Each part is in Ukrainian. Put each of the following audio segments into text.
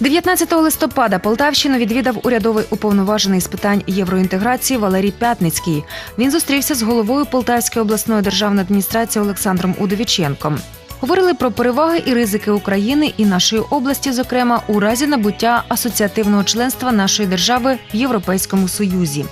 19 листопада Полтавщину відвідав урядовий уповноважений з питань євроінтеграції Валерій Пятницький. Він зустрівся з головою Полтавської обласної державної адміністрації Олександром Удовіченком. Говорили про переваги і ризики України і нашої області, зокрема у разі набуття асоціативного членства нашої держави в Європейському Союзі.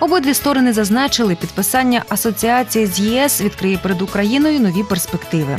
Обидві сторони зазначили, підписання асоціації з ЄС відкриє перед Україною нові перспективи.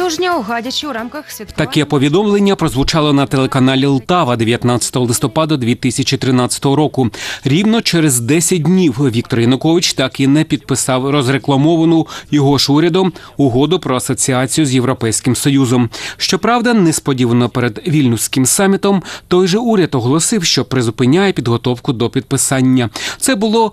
Цього ж дня у Гадячі у рамках святкування... Таке повідомлення прозвучало на телеканалі Лтава 19 листопада 2013 року. Рівно через 10 днів Віктор Янукович так і не підписав розрекламовану його ж урядом угоду про асоціацію з Європейським Союзом. Щоправда, несподівано перед вільнюським самітом той же уряд оголосив, що призупиняє підготовку до підписання. Це було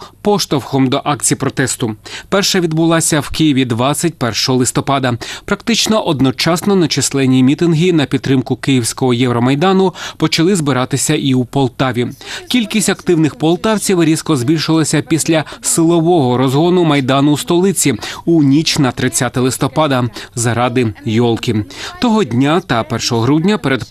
поштовхом до акції протесту. Перша відбулася в Києві 21 листопада. Практично одночасно на численні мітинги на підтримку Київського Євромайдану почали збиратися і у Полтаві. Кількість активних полтавців різко збільшилася після силового розгону майдану у столиці у ніч на 30 листопада заради йолки. Того дня та 1 грудня перед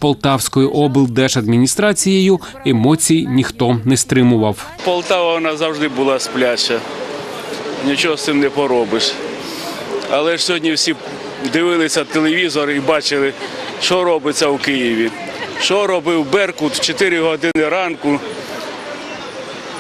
Полтавською облдержадміністрацією емоцій ніхто не стримував. Полтава вона завжди була спляча. Нічого з цим не поробиш. Але ж сьогодні всі дивилися телевізор і бачили, що робиться в Києві. Що робив Беркут в 4 години ранку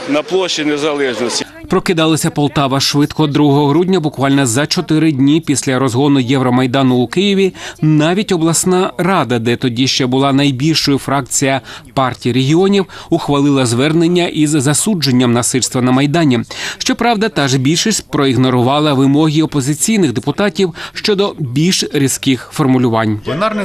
на площі Незалежності. Прокидалася Полтава швидко 2 грудня, буквально за чотири дні після розгону Євромайдану у Києві. Навіть обласна рада, де тоді ще була найбільшою фракція партії регіонів, ухвалила звернення із засудженням насильства на майдані. Щоправда, та ж більшість проігнорувала вимоги опозиційних депутатів щодо більш різких формулювань. Пленарне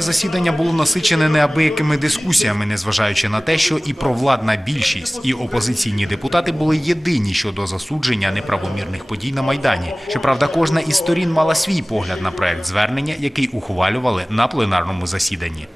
засідання було насичене неабиякими дискусіями, незважаючи на те, що і провладна більшість, і опозиційні депутати були єдині щодо засудження неправомірних подій на майдані. Щоправда, кожна із сторін мала свій погляд на проект звернення, який ухвалювали на пленарному засіданні.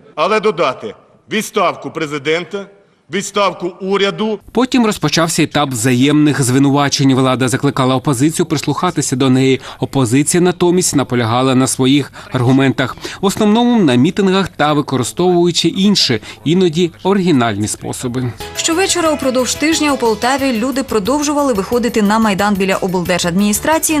але додати відставку президента, відставку уряду, Потім розпочався етап взаємних звинувачень. Влада закликала опозицію прислухатися до неї. Опозиція натомість наполягала на своїх аргументах, в основному на мітингах та використовуючи інші, іноді оригінальні способи. Щовечора упродовж тижня у Полтаві люди продовжували виходити на майдан біля облдержадміністрації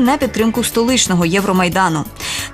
на підтримку столичного Євромайдану.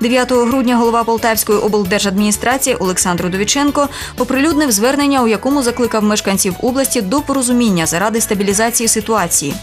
9 грудня голова Полтавської облдержадміністрації Олександр Довіченко оприлюднив звернення, у якому закликав мешканців області до порозуміння заради стабілізації ситуації.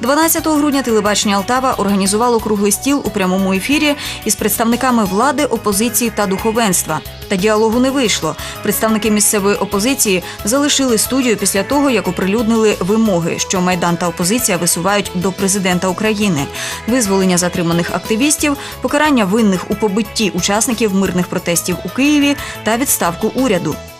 12 грудня телебачення Алтава організувало круглий стіл у прямому ефірі із представниками влади, опозиції та духовенства. Та діалогу не вийшло. Представники місцевої опозиції залишили студію після того, як оприлюднили вимоги, що майдан та опозиція висувають до президента України, визволення затриманих активістів, покарання винних у побитті учасників мирних протестів у Києві та відставку уряду.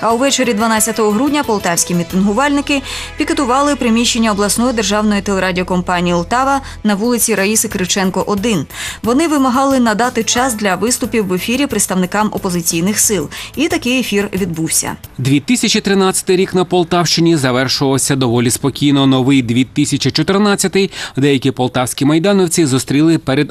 А увечері 12 грудня полтавські мітингувальники пікетували приміщення обласної державної телерадіокомпанії «Лтава» на вулиці Раїси Криченко, 1. Вони вимагали надати час для виступів в ефірі представникам опозиційних сил. І такий ефір відбувся. 2013 рік на Полтавщині завершувався доволі спокійно. Новий 2014 деякі полтавські майдановці зустріли перед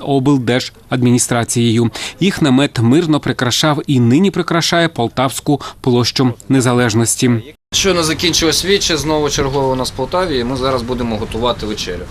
облдержадміністрацією. Їх намет мирно прикрашав і нині прикрашає Полтавську площу незалежності. Щойно закінчилось віче, знову чергове у нас в Полтаві, і ми зараз будемо готувати вечерю.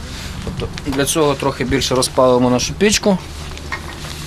Тобто для цього трохи більше розпалимо нашу пічку,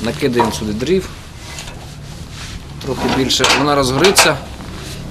накидаємо сюди дрів, трохи більше. Вона розгориться.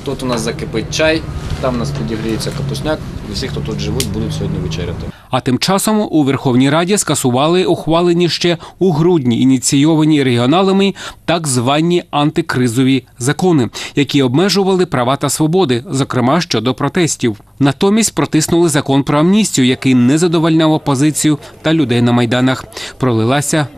Тут у нас закипить чай, там у нас підігріється капусняк, і всі, хто тут живуть, будуть сьогодні вечеряти. А тим часом у Верховній Раді скасували ухвалені ще у грудні ініційовані регіоналами так звані антикризові закони, які обмежували права та свободи, зокрема щодо протестів. Натомість протиснули закон про амністію, який не задовольняв опозицію та людей на майданах. Пролилася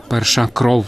перша кров.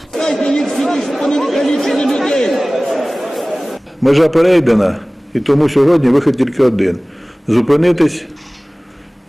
Межа перейдена, і тому сьогодні вихід тільки один зупинитись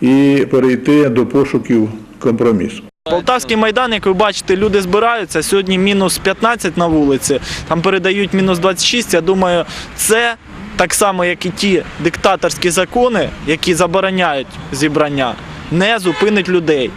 і перейти до пошуків компромісу. Полтавський майдан, як ви бачите, люди збираються. Сьогодні мінус 15 на вулиці, там передають мінус 26. Я думаю, це так само, як і ті диктаторські закони, які забороняють зібрання, не зупинить людей.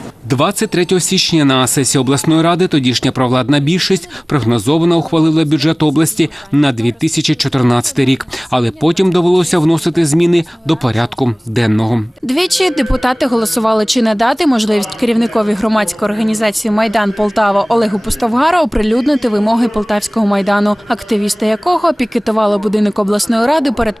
23 січня на сесії обласної ради тодішня провладна більшість прогнозовано ухвалила бюджет області на 2014 рік, але потім довелося вносити зміни до порядку денного. Двічі депутати голосували чи не дати можливість керівникові громадської організації Майдан Полтава Олегу Пустовгара оприлюднити вимоги Полтавського майдану, активісти якого пікетували будинок обласної ради перед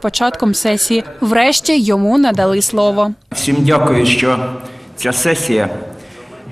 початком сесії. Врешті йому надали слово. Всім дякую, що ця сесія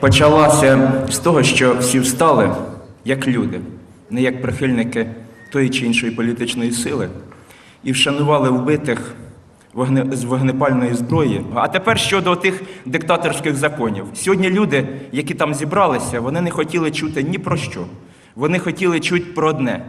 почалася з того, що всі встали як люди, не як прихильники тої чи іншої політичної сили, і вшанували вбитих з вогнепальної зброї. А тепер щодо тих диктаторських законів. Сьогодні люди, які там зібралися, вони не хотіли чути ні про що. Вони хотіли чути про одне.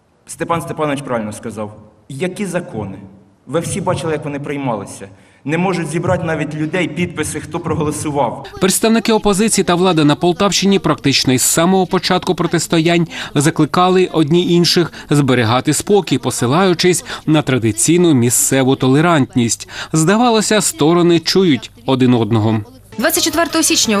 Степан Степанович правильно сказав. Які закони? Ви всі бачили, як вони приймалися. Не можуть зібрати навіть людей підписи, хто проголосував. Представники опозиції та влади на Полтавщині практично із самого початку протистоянь закликали одні інших зберігати спокій, посилаючись на традиційну місцеву толерантність. Здавалося, сторони чують один одного. 24 січня в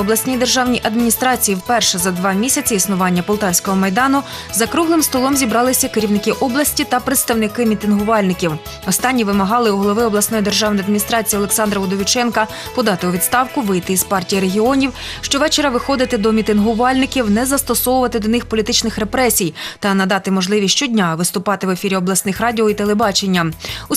обласній державній адміністрації вперше за два місяці існування полтавського майдану за круглим столом зібралися керівники області та представники мітингувальників. Останні вимагали у голови обласної державної адміністрації Олександра Удовіченка подати у відставку, вийти із партії регіонів, щовечора виходити до мітингувальників, не застосовувати до них політичних репресій та надати можливість щодня виступати в ефірі обласних радіо і телебачення. У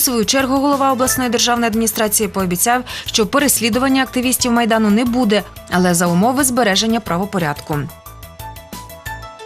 свою чергу голова обласної державної адміністрації пообіцяв, що переслідування активістів майдану не буде, але за умови збереження правопорядку.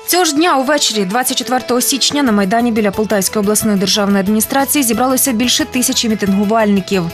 Цього ж дня увечері, 24 січня, на майдані біля Полтавської обласної державної адміністрації зібралося більше тисячі мітингувальників.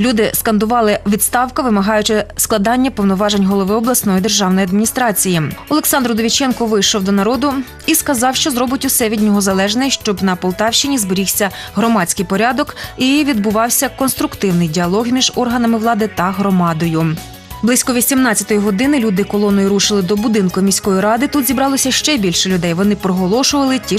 Люди скандували відставка, вимагаючи складання повноважень голови обласної державної адміністрації. Олександр Удовіченко вийшов до народу і сказав, що зробить усе від нього залежне, щоб на Полтавщині зберігся громадський порядок і відбувався конструктивний діалог між органами влади та громадою. Близько 18-ї години люди колоною рушили до будинку міської ради. Тут зібралося ще більше людей. Вони проголошували ті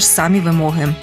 ж самі вимоги.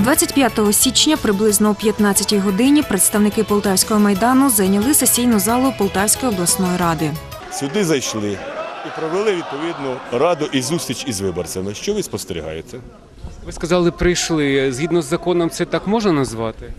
25 січня приблизно о 15-й годині представники Полтавського майдану зайняли сесійну залу Полтавської обласної ради. Сюди зайшли і провели відповідну раду і зустріч із виборцями. Що ви спостерігаєте? Ви сказали, прийшли згідно з законом. Це так можна назвати?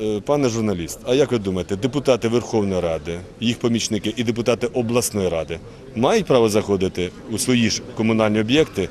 Е, Пане журналіст, а як ви думаєте, депутати Верховної Ради, їх помічники і депутати обласної ради мають право заходити у свої ж комунальні об'єкти?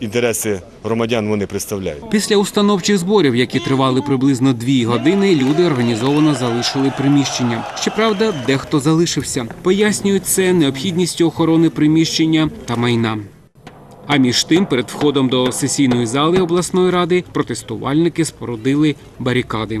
Інтереси громадян вони представляють. Після установчих зборів, які тривали приблизно дві години, люди організовано залишили приміщення. Щоправда, дехто залишився. Пояснюють це необхідністю охорони приміщення та майна. А між тим, перед входом до сесійної зали обласної ради протестувальники спорудили барикади.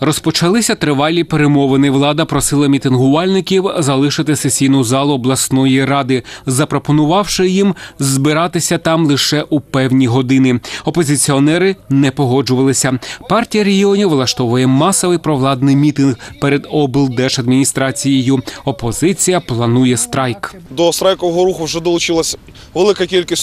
Розпочалися тривалі перемовини. Влада просила мітингувальників залишити сесійну залу обласної ради, запропонувавши їм збиратися там лише у певні години. Опозиціонери не погоджувалися. Партія регіонів влаштовує масовий провладний мітинг перед облдержадміністрацією. Опозиція планує страйк. До страйкового руху вже долучилась велика кількість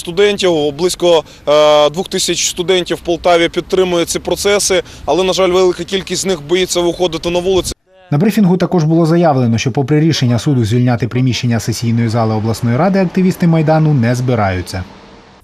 студентів. Близько е, двох тисяч студентів в Полтаві підтримують ці процеси, але на жаль, велика кількість з них боїться виходити на вулиці. На брифінгу також було заявлено, що, попри рішення суду звільняти приміщення сесійної зали обласної ради, активісти майдану не збираються.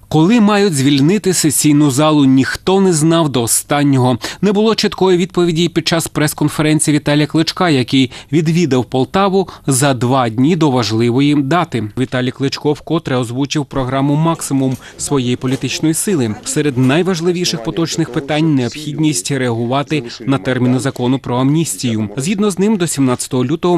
Коли мають звільнити сесійну залу, ніхто не знав до останнього. Не було чіткої відповіді під час прес-конференції Віталія Кличка, який відвідав Полтаву за два дні до важливої дати. Віталій Кличко вкотре озвучив програму максимум своєї політичної сили. Серед найважливіших поточних питань необхідність реагувати на терміни закону про амністію. Згідно з ним, до 17 лютого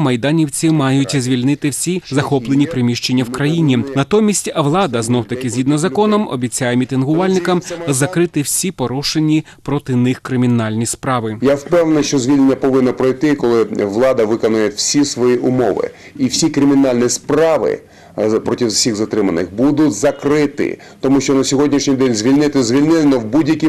майданівці мають звільнити всі захоплені приміщення в країні. Натомість влада знов таки згідно з законом обіцяє мітингувальникам закрити всі порушені проти них кримінальні справи. Я впевнений, що звільнення повинно пройти, коли влада виконує всі свої умови, і всі кримінальні справи е, проти всіх затриманих будуть закриті, тому що на сьогоднішній день звільнити звільнено в будь-який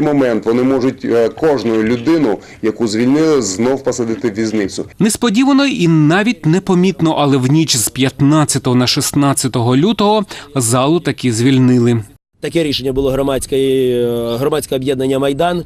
момент вони можуть е, кожну людину, яку звільнили, знов посадити в в'язницю. Несподівано і навіть непомітно, але в ніч з 15 на 16 лютого залу таки звільнили. Таке рішення було громадське, е, громадське об'єднання Майдан.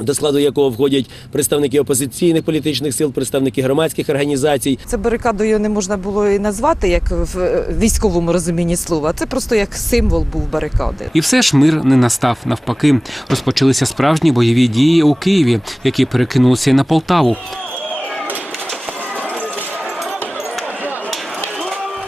до складу якого входять представники опозиційних політичних сил, представники громадських організацій. Це барикадою не можна було і назвати як в е, військовому розумінні слова. Це просто як символ був барикади. І все ж мир не настав. Навпаки, розпочалися справжні бойові дії у Києві, які перекинулися і на Полтаву.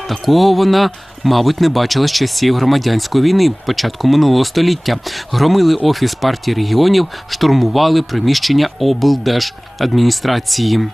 Такого вона, мабуть, не бачила з часів громадянської війни, початку минулого століття. Громили офіс партії регіонів, штурмували приміщення облдержадміністрації.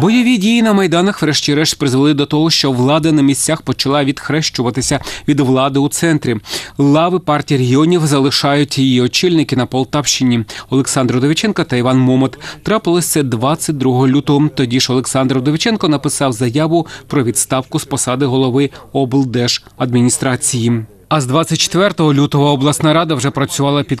Бойові дії на майданах, врешті-решт, призвели до того, що влада на місцях почала відхрещуватися від влади у центрі. Лави партії регіонів залишають її очільники на Полтавщині Олександр Удовиченко та Іван Момот. Трапилось це 22 лютого. Тоді ж Олександр Удовиченко написав заяву про відставку з посади голови облдержадміністрації. А з 24 лютого обласна рада вже працювала під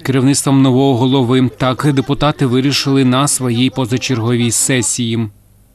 керівництвом нового голови. Так депутати вирішили на своїй позачерговій сесії.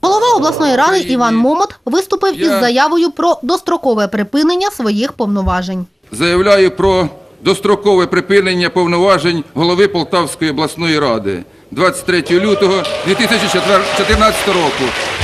Голова обласної ради Іван Момот виступив із заявою про дострокове припинення своїх повноважень. Заявляю про дострокове припинення повноважень голови Полтавської обласної ради 23 лютого 2014 року.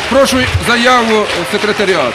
Прошу заяву секретаріат.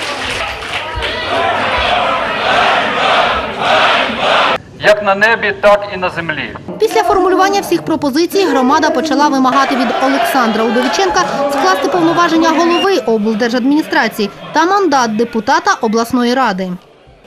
Як на небі, так і на землі. Після формулювання всіх пропозицій громада почала вимагати від Олександра Удовіченка скласти повноваження голови облдержадміністрації та мандат депутата обласної ради.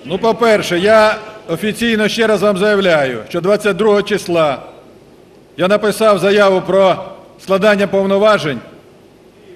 Ну, по-перше, я офіційно ще раз вам заявляю, що 22 числа я написав заяву про складання повноважень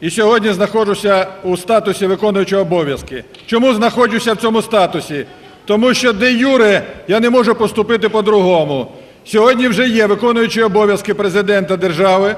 і сьогодні знаходжуся у статусі виконуючого обов'язки. Чому знаходжуся в цьому статусі? Тому що де юре я не можу поступити по-другому. Сьогодні вже є виконуючий обов'язки президента держави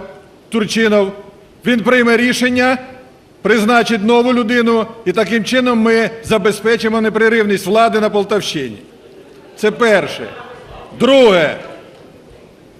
Турчинов. Він прийме рішення, призначить нову людину, і таким чином ми забезпечимо непреривність влади на Полтавщині. Це перше. Друге.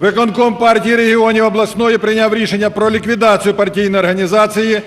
Виконком партії регіонів обласної прийняв рішення про ліквідацію партійної організації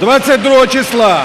22 числа.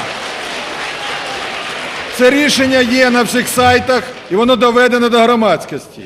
Це рішення є на всіх сайтах і воно доведено до громадськості.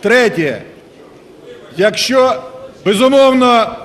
Третє. Якщо, безумовно,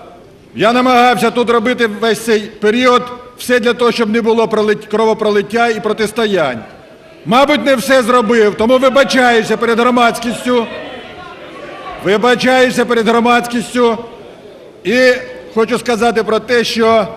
я намагався тут робити весь цей період все для того, щоб не було кровопролиття і протистоянь. Мабуть, не все зробив, тому вибачаюся перед громадськістю. Вибачаюся перед громадськістю і хочу сказати про те, що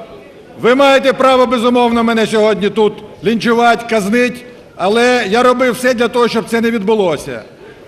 ви маєте право, безумовно, мене сьогодні тут лінчувати, казнить, але я робив все для того, щоб це не відбулося.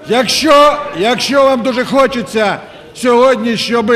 Якщо, якщо вам дуже хочеться сьогодні, щоб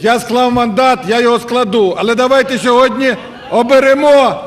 я склав мандат, я його складу. Але давайте сьогодні оберемо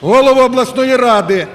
голову обласної ради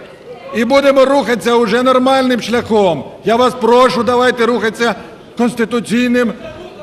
і будемо рухатися уже нормальним шляхом. Я вас прошу, давайте рухатися конституційним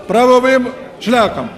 правовим шляхом.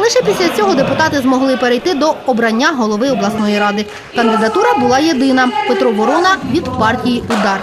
Лише після цього депутати змогли перейти до обрання голови обласної ради. Кандидатура була єдина Петро Ворона від партії Удар.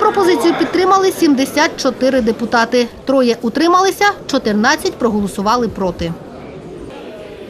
Пропозицію підтримали 74 депутати. Троє утрималися, 14 проголосували проти.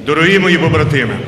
Дорогі мої побратими,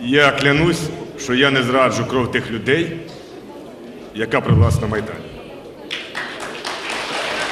я клянусь, що я не зраджу кров тих людей, яка пролилась на Майдані.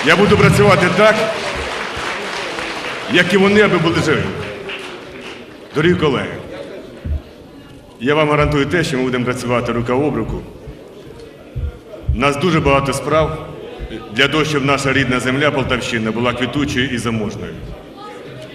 Я буду працювати так, як і вони, аби були живі. Дорогі колеги, я вам гарантую те, що ми будемо працювати рука об руку. У нас дуже багато справ для того, щоб наша рідна земля Полтавщина була квітучою і заможною.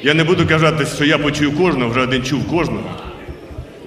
Я не буду казати, що я почую кожного, вже один чув кожного.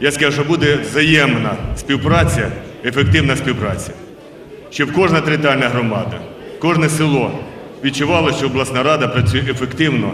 Я скажу, що буде взаємна співпраця, ефективна співпраця. Щоб кожна територіальна громада, кожне село відчувало, що обласна рада працює ефективно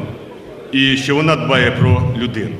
і що вона дбає про людину.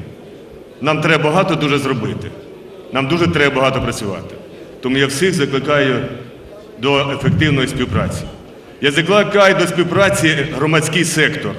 Нам треба багато дуже зробити. Нам дуже треба багато працювати. Тому я всіх закликаю до ефективної співпраці. Я закликаю до співпраці громадський сектор.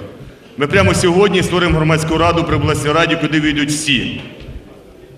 Ми прямо сьогодні створимо громадську раду при обласній раді, куди війдуть всі.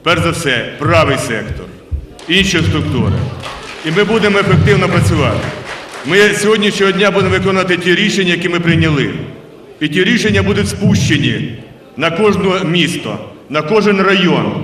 Перш за все, правий сектор, інші структури. І ми будемо ефективно працювати. Ми сьогоднішнього дня будемо виконувати ті рішення, які ми прийняли. І ті рішення будуть спущені на кожне місто, на кожен район.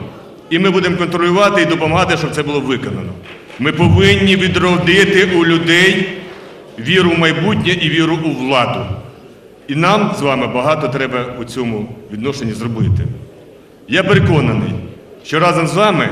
І ми будемо контролювати і допомагати, щоб це було виконано. Ми повинні відродити у людей віру в майбутнє і віру у владу. І нам з вами багато треба у цьому відношенні зробити. Я переконаний, що разом з вами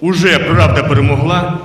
уже правда перемогла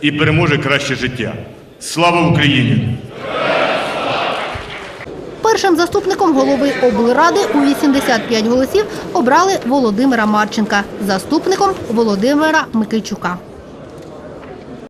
і переможе краще життя. Слава Україні! Першим заступником голови облради у 85 голосів обрали Володимира Марченка, заступником Володимира Микийчука.